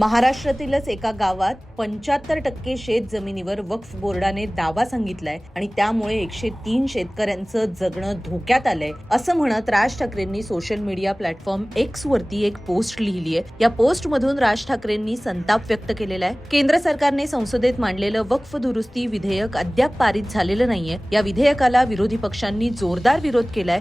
महाराष्ट्रातीलच एका गावात पंच्याहत्तर टक्के शेत जमिनीवर वक्फ बोर्डाने दावा सांगितलाय आणि त्यामुळे एकशे तीन शेतकऱ्यांचं जगणं धोक्यात आलंय. असं म्हणत राज ठाकरेंनी सोशल मीडिया प्लॅटफॉर्म एक्स वरती एक पोस्ट लिहिली आहे. या पोस्ट मधून राज ठाकरेंनी संताप व्यक्त केलेला आहे. केंद्र सरकारने संसदेत मांडलेलं वक्फ दुरुस्ती विधेयक अद्याप पारित झालेलं नाहीये. या विधेयकाला विरोधी पक्षांनी जोरदार विरोध केलाय.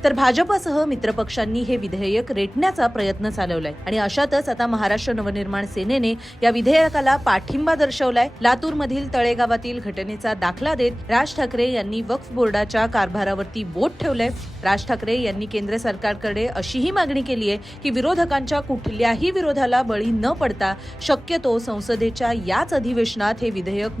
तर भाजपासह मित्रपक्षांनी हे विधेयक रेटण्याचा प्रयत्न चालवलाय. आणि अशातच आता महाराष्ट्र नवनिर्माण सेने सेनेने या विधेयकाला पाठिंबा दर्शवलाय. लातूरमधील तळेगावातील घटनेचा दाखला देत राज ठाकरे यांनी वक्फ बोर्डाच्या कारभारावरती बोट ठेवलंय. राज ठाकरे यांनी केंद्र सरकारकडे अशीही मागणी केली आहे की विरोधकांच्या कुठल्याही विरोधाला बळी न पडता शक्यतो संसदेच्या याच अधिवेशनात हे विधेयक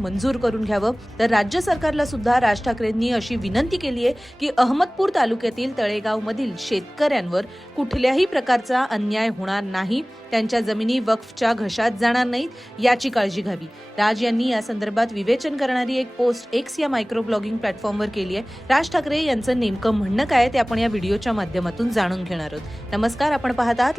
मंजूर करून घ्यावं. तर राज्य सरकारला सुद्धा राज ठाकरेंनी अशी विनंती केली आहे की अहमदपूर तालुक्यातील तळेगाव मधील शेतकऱ्यांवर कुठल्याही प्रकारचा अन्याय होणार नाही. त्यांच्या जमिनी वक्फच्या घशात जाणार नाहीत याची काळजी घ्यावी. राज यांनी या संदर्भात विवेचन करणारी एक पोस्ट एक्स या मायक्रो ब्लॉगिंग प्लॅटफॉर्मवर केली आहे. राज ठाकरे यांचं नेमकं म्हणणं काय ते आपण या व्हिडिओच्या माध्यमातून जाणून घेणार आहोत. नमस्कार आपण पाहत आहात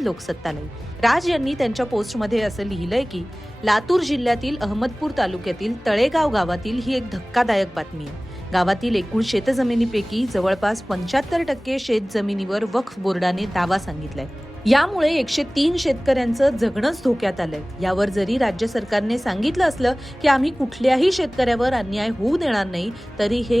लोकसत्ता लोकसत्तालय राज यांनी त्यांच्या पोस्टमध्ये असं लिहिलंय की लातूर जिल्ह्यातील अहमदपूर तालुक्यातील तळेगाव गावातील ही एक धक्कादायक बातमी आहे. गावातील एकूण शेतजमिनीपैकी जवळपास पंच्याहत्तर टक्के शेतजमिनीवर वक्फ बोर्डाने दावा सांगितलाय. यामुळे एकशे तीन शेतकऱ्यांचं जगणंच धोक्यात आलंय. यावर जरी राज्य सरकारने सांगितलं असलं की आम्ही कुठल्याही शेतकऱ्यावर अन्याय होऊ देणार नाही तरी हे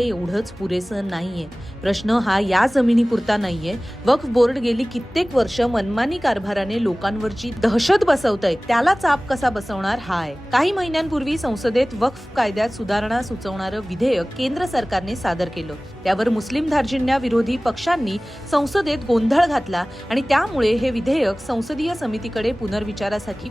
एवढंच पुरेसं नाहीये. प्रश्न हा या जमिनीपुरता नाहीये. वक्फ बोर्ड गेली कित्येक वर्ष मनमानी कारभाराने लोकांवरची दहशत बसवतंय. त्याला चाप कसा बसवणार हा आहे. काही महिन्यांपूर्वी संसदेत वक्फ कायद्यात सुधारणा सुचवणारं विधेयक केंद्र सरकारने सादर केलं. त्यावर मुस्लिम धार्जिण्या विरोधी पक्षांनी संसदेत गोंधळ घातला आणि त्यामुळे हे विधेयक संसदीय समितीकडे पुनर्विचारासाठी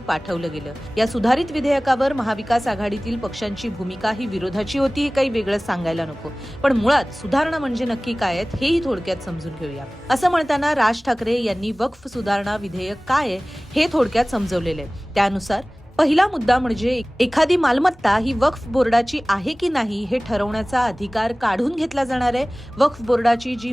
पाठवलं गेलं. या सुधारित विधेयकावर महाविकास आघाडीतील पक्षांची भूमिका ही विरोधाची होती हे काही वेगळंच सांगायला नको. पण मुळात सुधारणा म्हणजे नक्की काय आहेत हेही थोडक्यात समजून घेऊया. असं म्हणताना राज ठाकरे यांनी वक्फ सुधारणा विधेयक काय आहे हे थोडक्यात समजवलेलं आहे. त्यानुसार पहिला मुद्दा म्हणजे एखादी मालमत्ता ही वक्फ बोर्डाची आहे की नाही हे ठरवण्याचा अधिकार काढून घेतला जाणार आहे. वक्फ बोर्डाची जी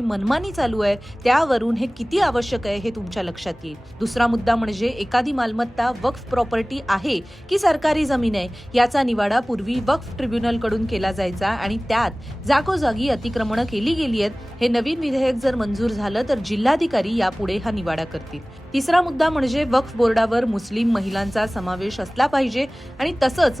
मनमानी चालू आहे त्यावरून हे किती आवश्यक आहे हे तुमच्या लक्षात येईल. दुसरा मुद्दा म्हणजे एखादी मालमत्ता वक्फ प्रॉपर्टी आहे की सरकारी जमीन आहे याचा निवाडा पूर्वी वक्फ ट्रिब्युनलकडून केला जायचा आणि त्यात जागोजागी अतिक्रमणं केली गेली आहेत. हे नवीन विधेयक जर मंजूर झालं तर जिल्हाधिकारी यापुढे हा निवाडा करतील. तिसरा मुद्दा म्हणजे वक्फ बोर्डावर मुस्लिम महिलांचा समावेश असला पाहिजे आणि तसंच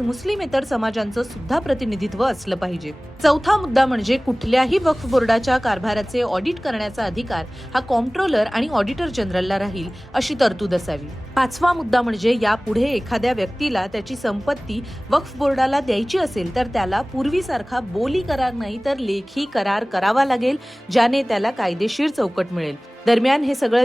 मुस्लिमेतर समाजांचं सुद्धा प्रतिनिधित्व असलं पाहिजे. चौथा मुद्दा म्हणजे कुठल्याही वक्फ बोर्डाच्या कारभाराचे ऑडिट करण्याचा अधिकार हा कॉम्प्ट्रोलर आणि ऑडिटर जनरलला राहील अशी तरतूद असावी. पाचवा मुद्दा म्हणजे यापुढे एखाद्या व्यक्तीला त्याची संपत्ती वक्फ बोर्डाला द्यायची असेल तर त्याला पूर्वीसारखा बोली करार नाही तर लेखी करार करावा लागेल ज्याने त्याला कायदेशीर चौकट मिळेल. दरम्यान हे सगळं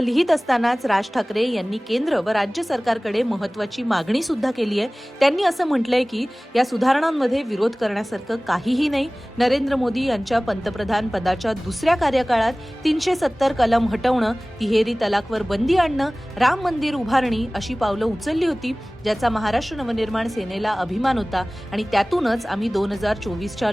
लिहित असतानाच राज ठाकरे यांनी केंद्र व राज्य सरकारकडे महत्वाची मागणी सुद्धा केली आहे. त्यांनी असं म्हटलंय की या सुधारणांमध्ये विरोध करण्यासारखं काहीही नाही. नरेंद्र मोदी यांच्या पंतप्रधान पदाच्या दुसऱ्या कार्यकाळात तीनशे सत्तर कलम हटवणं तिहेरी तलाकवर बंदी आणणं राम मंदिर उभारणी अशी पावलं उचलली होती ज्याचा महाराष्ट्र नवनिर्माण सेनेला अभिमान होता. आणि त्यातूनच आम्ही दोन हजार चोवीसच्या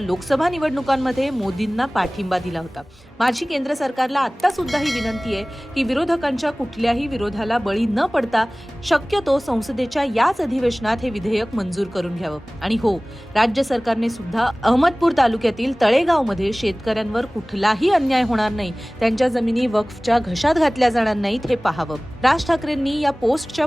लोकसभा निवडणुकांमध्ये मोदींना पाठिंबा दिला होता. माझी केंद्र सरकारला आता सुद्धा ही विनंती आहे की विरोधकांच्या कुठल्याही विरोधाला बळी न पडता शक्यतो संसदेच्या याच अधिवेशनात हे विधेयक मंजूर करून घ्यावं. आणि हो राज्य सरकारने सुद्धा अहमदपूर तालुक्यातील तळेगावमध्ये शेतकऱ्यांवर कुठलाही अन्याय होणार नाही त्यांच्या जमिनी वक्फच्या घशात घातल्या जाणार नाहीत हे पाहावं. राज ठाकरेंनी या पोस्टच्या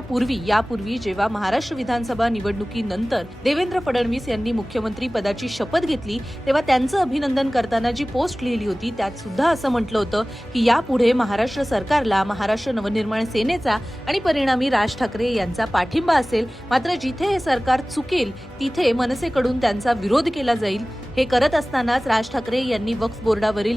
पूर्वी यापूर्वी जेव्हा महाराष्ट्र विधानसभा निवडणुकीनंतर देवेंद्र फडणवीस यांनी मुख्यमंत्री पदाची शपथ घेतली तेव्हा त्यांचं अभिनंदन करताना जी पोस्ट लिहिली होती त्यात सुद्धा असं म्हटलं होतं की यापुढे महाराष्ट्र सरकारला महाराष्ट्र नवनिर्माण सेनेचा आणि परिणामी राज ठाकरे यांचा पाठिंबा असेल मात्र जिथे हे सरकार चुकेल तिथे मनसेकडून त्यांचा विरोध केला जाईल. हे करत असतानाच राज ठाकरे यांनी वक्फ बोर्डावरील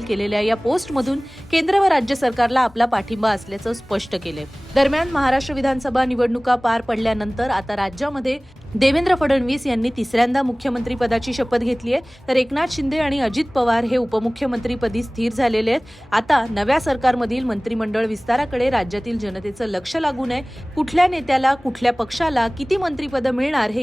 केलेल्या या पोस्टमधून केंद्र व राज्य सरकारला आपला पाठिंबा असल्याचं स्पष्ट केलंय. दरम्यान महाराष्ट्र विधानसभा निवडणुका पार पडल्यानंतर आता राज्यामध्ये देवेंद्र फडणवीस यांनी तिसऱ्यांदा मुख्यमंत्री पदाची शपथ घेतली आहे तर एकनाथ शिंदे आणि अजित पवार हे उपमुख्यमंत्रीपदी स्थिर झालेले आहेत. आता नव्या सरकारमधील मंत्रिमंडळ विस्ताराकडे राज्यातील जनतेचं लक्ष लागू नये. कुठल्या नेत्याला कुठल्या पक्षाला किती मंत्रिपदं मिळणार हे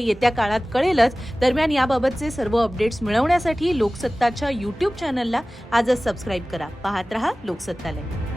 येत्या काळात कळेलच. दरम्यान याबाबतचे सर्व अपडेट्स मिळवण्यासाठी लोकसत्ताच्या युट्यूब चॅनलला आजच सबस्क्राईब करा. पाहत रहा लोकसत्तालय